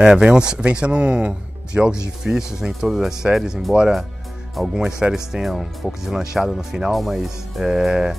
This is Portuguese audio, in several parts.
É, vem, vem sendo jogos difíceis em todas as séries, embora algumas séries tenham um pouco deslanchado no final, mas é,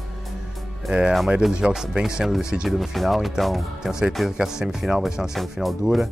é, a maioria dos jogos vem sendo decidida no final, então tenho certeza que essa semifinal vai ser uma semifinal dura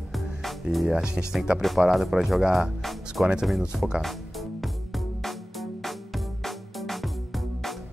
e acho que a gente tem que estar preparado para jogar os 40 minutos focados.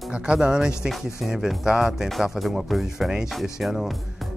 A cada ano a gente tem que se reinventar, tentar fazer alguma coisa diferente. Esse ano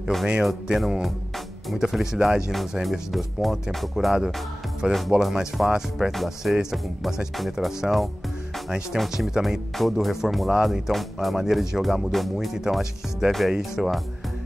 eu venho tendo muita felicidade nos arremessos de dois pontos, tenho procurado fazer as bolas mais fáceis, perto da cesta, com bastante penetração. A gente tem um time também todo reformulado, então a maneira de jogar mudou muito, então acho que se deve a isso, a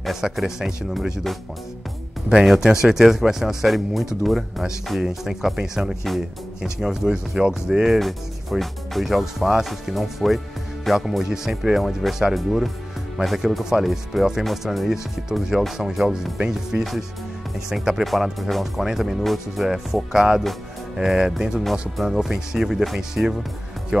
essa crescente número de dois pontos. Bem, eu tenho certeza que vai ser uma série muito dura. Acho que a gente tem que ficar pensando que, que a gente ganhou os dois jogos deles, que foi dois jogos fáceis, que não foi. Jogar com o Mogi sempre é um adversário duro, mas aquilo que eu falei, esse playoff vem mostrando isso, que todos os jogos são jogos bem difíceis. A gente tem que estar preparado para jogar uns 40 minutos, é, focado, é, dentro do nosso plano ofensivo e defensivo, que eu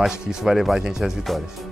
acho que isso vai levar a gente às vitórias.